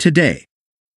Today,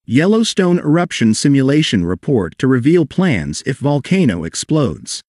Yellowstone eruption simulation report to reveal plans if volcano explodes.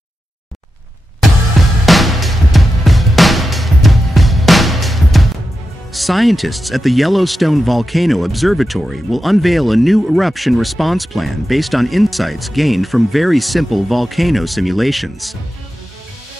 Scientists at the Yellowstone Volcano Observatory will unveil a new eruption response plan based on insights gained from very simple volcano simulations.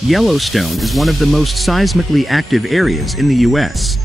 Yellowstone is one of the most seismically active areas in the U.S.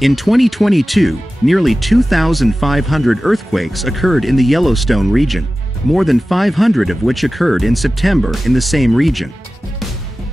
In 2022, nearly 2,500 earthquakes occurred in the Yellowstone region, more than 500 of which occurred in September in the same region.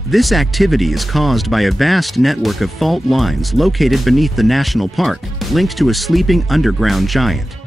This activity is caused by a vast network of fault lines located beneath the national park, linked to a sleeping underground giant.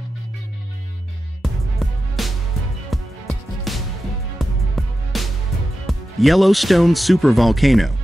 Yellowstone Supervolcano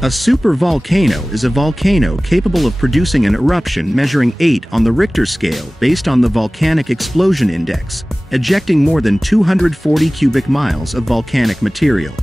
A supervolcano is a volcano capable of producing an eruption measuring 8 on the Richter scale based on the Volcanic Explosion Index, ejecting more than 240 cubic miles of volcanic material.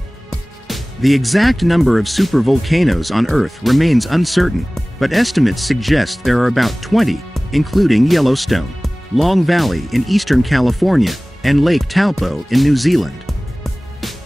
The exact number of supervolcanoes on Earth remains uncertain, but estimates suggest there are about 20, including Yellowstone, Long Valley in eastern California, and Lake Taupo in New Zealand.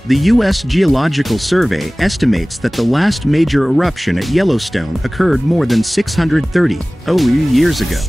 The U.S. Geological Survey estimates that the last major eruption at Yellowstone occurred more than 630 OU years ago.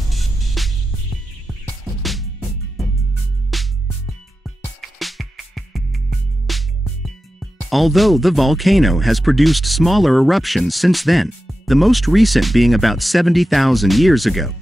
Although the volcano has produced smaller eruptions since then, the most recent being about 70,000 years ago.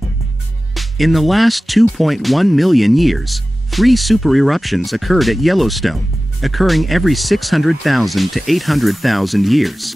In the last 2.1 million years, three super eruptions occurred at Yellowstone, occurring every 600,000 to 800,000 years.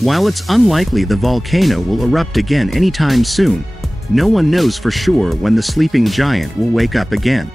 While it's unlikely the volcano will erupt again anytime soon, no one knows for sure when the sleeping giant will wake up again.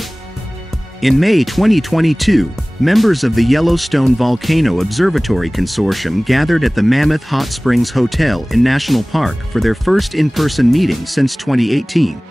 In May 2022, members of the Yellowstone Volcano Observatory Consortium gathered at the Mammoth Hot Springs Hotel in National Park for their first in-person meeting since 2018.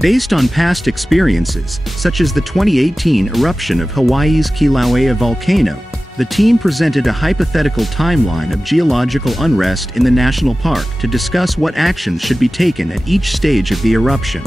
Based on past experiences, such as the 2018 eruption of Hawaii's Kilauea volcano, the team presented a hypothetical timeline of geological unrest in the national park to discuss what actions should be taken at each stage of the eruption.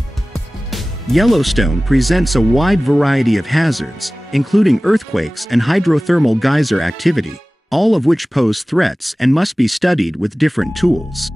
Yellowstone presents a wide variety of hazards, including earthquakes and hydrothermal geyser activity, all of which pose threats and must be studied with different tools.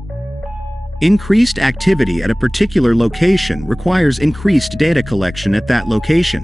Increased activity at a particular location requires increased data collection at that location,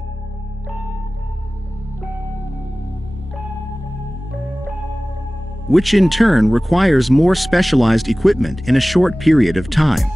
which in turn requires more specialized equipment in a short period of time.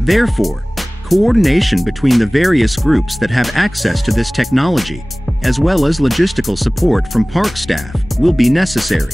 Therefore, coordination between the various groups that have access to this technology, as well as logistical support from park staff, will be necessary.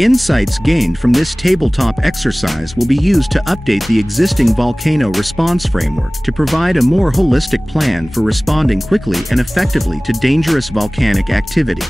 Insights gained from this tabletop exercise will be used to update the existing volcano response framework to provide a more holistic plan for responding quickly and effectively to dangerous volcanic activity.